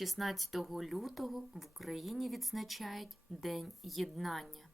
16 лютого в Україні відзначають День єднання.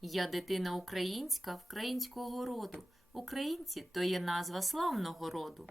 Я дитина українська українського роду. Українці то є назва славного роду.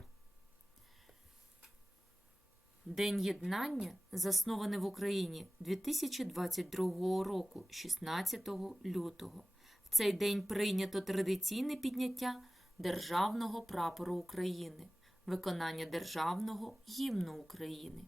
День єднання заснований в Україні 2022 року, 16 лютого. В цей день прийнято традиційне підняття Державного прапору України, виконання Державного гімну України.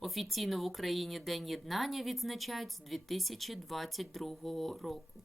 Офіційно в Україні День єднання відзначають з 2022 року.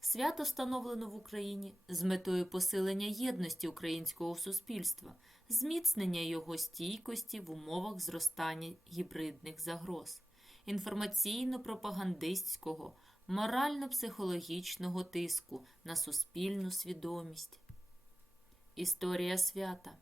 Свято встановлено в Україні з метою посилення єдності українського суспільства, зміцнення його стійкості в умовах зростання гібридних загроз, інформаційно-пропагандистського, морально-психологічного тиску на суспільну свідомість. Історія свята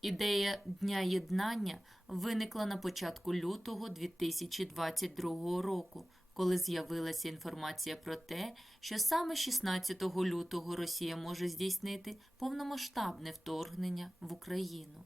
Ідея Дня єднання виникла на початку лютого 2022 року, коли з'явилася інформація про те, що саме 16 лютого Росія може здійснити повномасштабне вторгнення в Україну.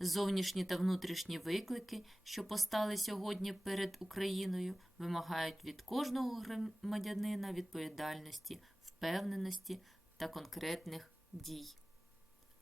Зовнішні та внутрішні виклики, що постали сьогодні перед Україною, вимагають від кожного громадянина відповідальності, впевненості та конкретних дій.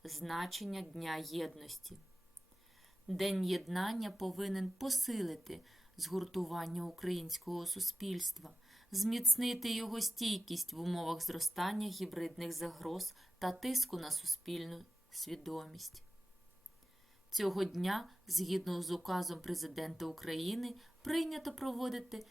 Значення Дня єдності. День єднання повинен посилити згуртування українського суспільства, зміцнити його стійкість в умовах зростання гібридних загроз та тиску на суспільну свідомість. Цього дня, згідно з указом Президента України, прийнято проводити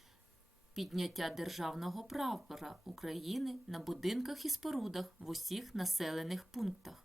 підняття державного прапора України на будинках і спорудах в усіх населених пунктах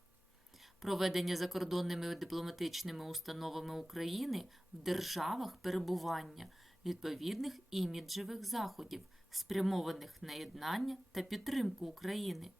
проведення закордонними дипломатичними установами України в державах перебування відповідних іміджевих заходів, спрямованих на єднання та підтримку України,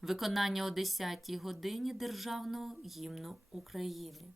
виконання о 10 годині Державного гімну України.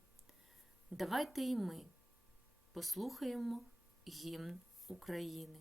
Давайте і ми послухаємо гімн України.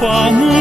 запануємо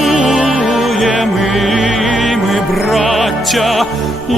ми, браття, у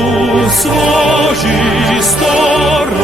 своїй сторонці,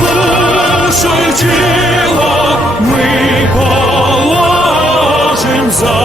душою тіло ми положим за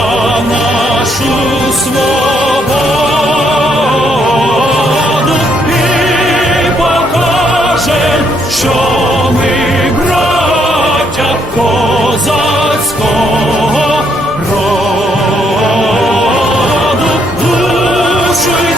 нашу свободу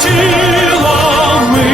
душу ми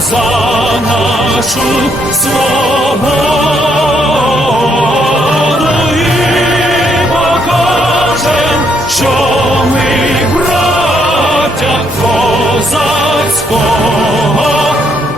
за нашу свободу і що ми браття козацького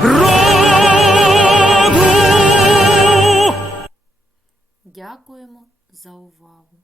роду. Дякуємо за увагу!